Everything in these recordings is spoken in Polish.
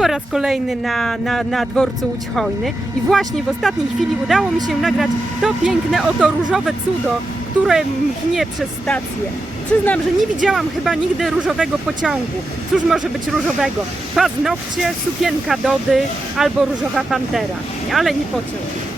po raz kolejny na, na, na dworcu Łódź Hojny i właśnie w ostatniej chwili udało mi się nagrać to piękne oto różowe cudo, które mknie przez stację. Przyznam, że nie widziałam chyba nigdy różowego pociągu. Cóż może być różowego? Paznokcie, sukienka Dody albo różowa pantera, ale nie pociąg.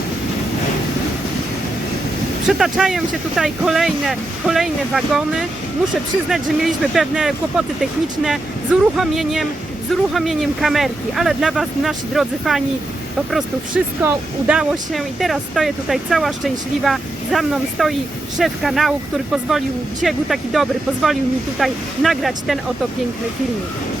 Przetaczają się tutaj kolejne, kolejne wagony. Muszę przyznać, że mieliśmy pewne kłopoty techniczne z uruchomieniem, z uruchomieniem kamerki, ale dla Was, nasi drodzy fani, po prostu wszystko udało się i teraz stoję tutaj cała szczęśliwa. Za mną stoi szef kanału, który pozwolił, dzisiaj był taki dobry, pozwolił mi tutaj nagrać ten oto piękny filmik.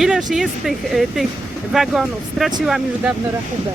Ileż jest tych, e, tych wagonów? Straciłam już dawno rachubę.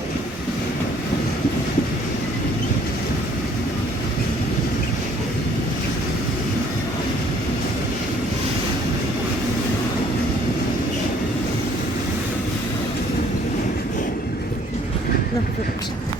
No, wybacz.